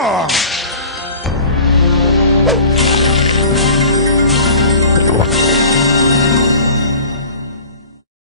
Ugh!